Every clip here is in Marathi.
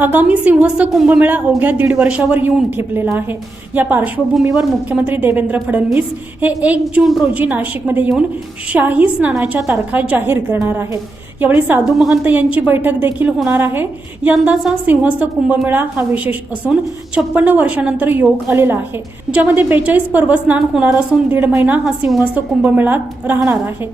आगामी सिंहस्थ कुंभमेळा अवघ्या दीड वर्षावर येऊन ठेपलेला आहे. या पार्श्वभूमीवर मुख्यमंत्री देवेंद्र फडणवीस हे एक जून रोजी नाशिकमध्ये येऊन शाही स्नानाच्या तारखा जाहीर करणार आहेत. यावेळी साधू महंत यांची बैठक देखील होणार आहे. यंदाचा सिंहस्थ कुंभमेळा हा विशेष असून छप्पन्न वर्षानंतर योग आलेला आहे. ज्यामध्ये बेचाळीस पर्वस्नान होणार असून दीड महिना हा सिंहस्थ कुंभमेळा राहणार आहे.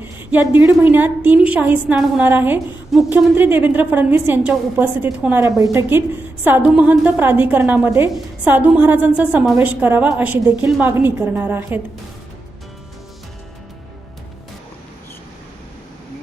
या दीड महिन्यात तीन शाही स्नान होणार आहे. मुख्यमंत्री देवेंद्र फडणवीस यांच्या उपस्थितीत होणाऱ्या बैठकीत साधू महंत प्राधिकरणामध्ये साधू महाराजांचा समावेश करावा अशी देखील मागणी करणार आहेत.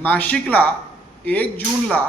नाशिकला एक जूनला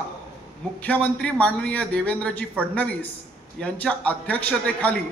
मुख्यमंत्री माननीय देवेंद्रजी फडणवीस यांच्या अध्यक्षतेखाली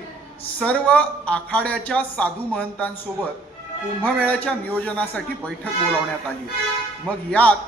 सर्व आखाड्याच्या साधू महंतांसोबत कुंभमेळ्याच्या नियोजनासाठी बैठक बोलावण्यात आली. मग यात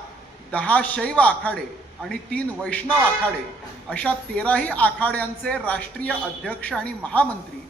दहा शैव आखाडे आणि तीन वैष्णव आखाडे अशा तेराही आखाड्यांचे राष्ट्रीय अध्यक्ष आणि महामंत्री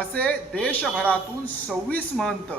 असे देशभरातून सव्वीस महंत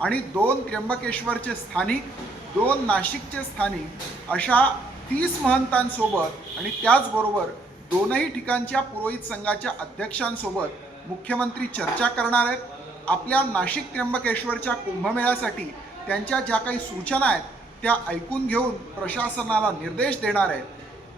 आणि दोन त्र्यंबकेश्वरचे स्थानिक दोन नाशिकचे स्थानिक अशा तीस महंतांसोबत आणि त्याचबरोबर दोनही ठिकाणच्या पुरोहित संघाच्या अध्यक्षांसोबत मुख्यमंत्री चर्चा करणार आहेत. आपल्या नाशिक त्र्यंबकेश्वरच्या कुंभमेळ्यासाठी त्यांच्या ज्या काही सूचना आहेत त्या ऐकून घेऊन प्रशासनाला निर्देश देणार आहेत.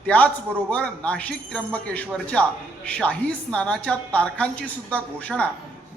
त्याचबरोबर नाशिक त्र्यंबकेश्वरच्या शाही स्नानाच्या तारखांची सुद्धा घोषणा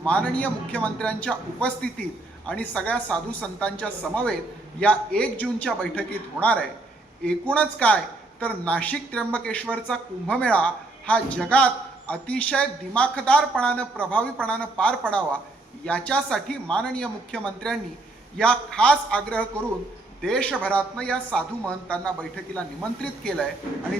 माननीय मुख्यमंत्र्यांच्या उपस्थितीत आणि सगळ्या साधू संतांच्या समवेत या एक जूनच्या बैठकीत होणार आहे. एकूणच काय? तर नाशिक त्र्यंबकेश्वरचा कुंभमेळा हा जगात अतिशय दिमाखदारपणानं प्रभावीपणानं पार पडावा याच्यासाठी माननीय मुख्यमंत्र्यांनी या खास आग्रह करून देशभरातनं या साधू महंतांना बैठकीला निमंत्रित केलं आहे आणि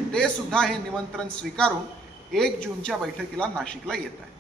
ते सुद्धा हे निमंत्रण स्वीकारून एक जूनच्या बैठकीला नाशिकला येत आहे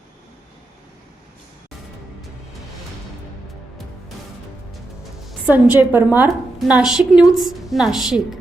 संजय परमार नाशिक न्यूज नाशिक.